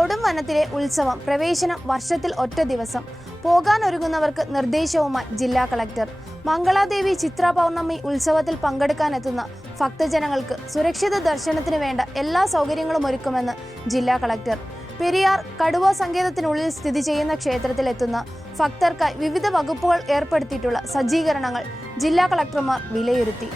കുമരകം വനത്തിലെ ഉത്സവം പ്രവേശനം വർഷത്തിൽ ഒറ്റ ദിവസം. പോകാൻ ഒരുങ്ങുന്നവർക്ക് നിർദ്ദേശവുമായി ജില്ലാ കളക്ടർ. മംഗളാദേവി ചിത്ര പൗർണമി ഉത്സവത്തിൽ പങ്കെടുക്കാനെത്തുന്ന ഭക്തജനങ്ങൾക്ക് സുരക്ഷിത ദർശനത്തിന് വേണ്ട എല്ലാ സൗകര്യങ്ങളും ഒരുക്കുമെന്ന് ജില്ലാ കളക്ടർ. പെരിയാർ കടുവ സങ്കേതത്തിനുള്ളിൽ സ്ഥിതി ചെയ്യുന്ന ക്ഷേത്രത്തിലെത്തുന്ന ഭക്തർക്കായി വിവിധ വകുപ്പുകൾ ഏർപ്പെടുത്തിയിട്ടുള്ള സജ്ജീകരണങ്ങൾ ജില്ലാ കളക്ടർമാർ വിലയിരുത്തി.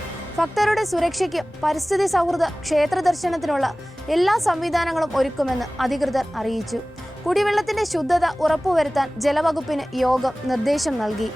ഭക്തരുടെ സുരക്ഷയ്ക്ക് പരിസ്ഥിതി സൗഹൃദ ക്ഷേത്ര ദർശനത്തിനുള്ള എല്ലാ സംവിധാനങ്ങളും ഒരുക്കുമെന്ന് അധികൃതർ അറിയിച്ചു. കുടിവെള്ളത്തിന്റെ ശുദ്ധത ഉറപ്പുവരുത്താൻ ജലവകുപ്പിന് യോഗം നിർദ്ദേശം നൽകി.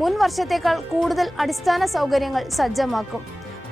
മുൻ വർഷത്തേക്കാൾ കൂടുതൽ അടിസ്ഥാന സൗകര്യങ്ങൾ സജ്ജമാക്കും.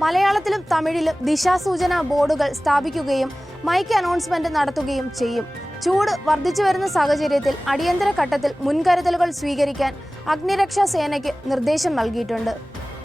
മലയാളത്തിലും തമിഴിലും ദിശാസൂചന ബോർഡുകൾ സ്ഥാപിക്കുകയും മൈക്ക് അനൗൺസ്മെന്റ് നടത്തുകയും ചെയ്യും. ചൂട് വർദ്ധിച്ചു വരുന്ന സാഹചര്യത്തിൽ അടിയന്തര ഘട്ടത്തിൽ മുൻകരുതലുകൾ സ്വീകരിക്കാൻ അഗ്നിരക്ഷാ സേനയ്ക്ക് നിർദ്ദേശം നൽകിയിട്ടുണ്ട്.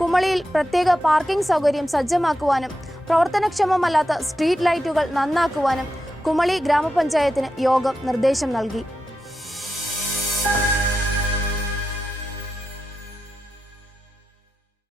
കുമളിയിൽ പ്രത്യേക പാർക്കിംഗ് സൗകര്യം സജ്ജമാക്കുവാനും പ്രവർത്തനക്ഷമമല്ലാത്ത സ്ട്രീറ്റ് ലൈറ്റുകൾ നന്നാക്കുവാനും കുമളി ഗ്രാമപഞ്ചായത്തിന് യോഗം നിർദ്ദേശം നൽകി.